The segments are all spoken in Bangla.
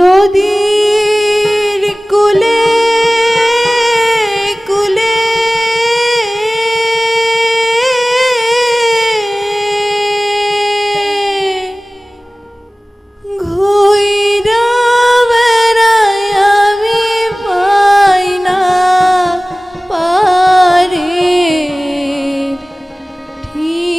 নদী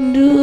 do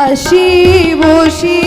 বসি বসি।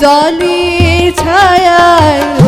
জলে ছায়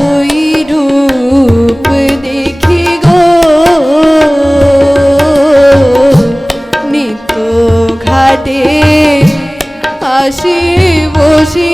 ওই রূপ দেখি গো। নিত ঘাটে আসি বসি।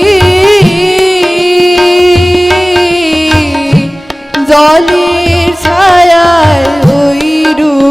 জলে ছায় ওই রূপ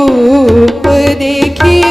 দেখি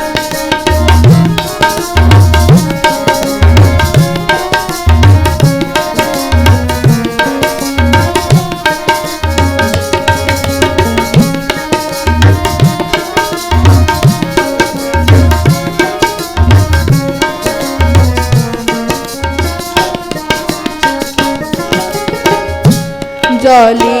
জলে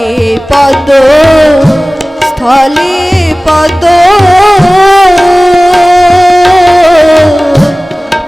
পদ, স্থলে পদ।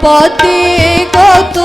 পদে কত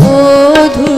মধু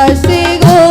আসে গো।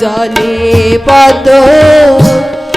জলে পদ,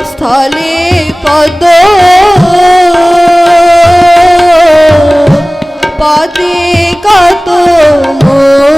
স্থলে পদ। পদে কত মধু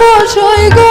বসই গো।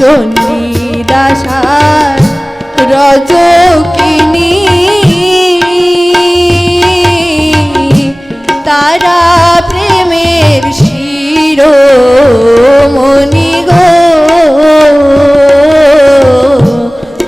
চণ্ডী দাসার তারা প্রেমের শিরো মনি গো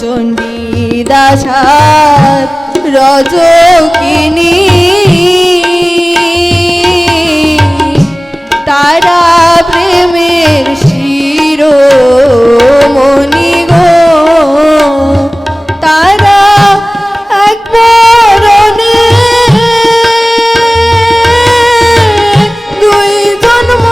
চণ্ডী রজকিনী।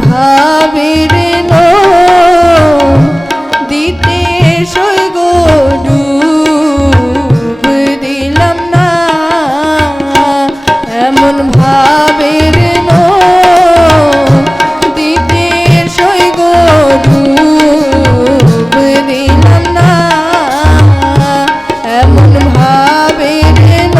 ভাবের দিতে সই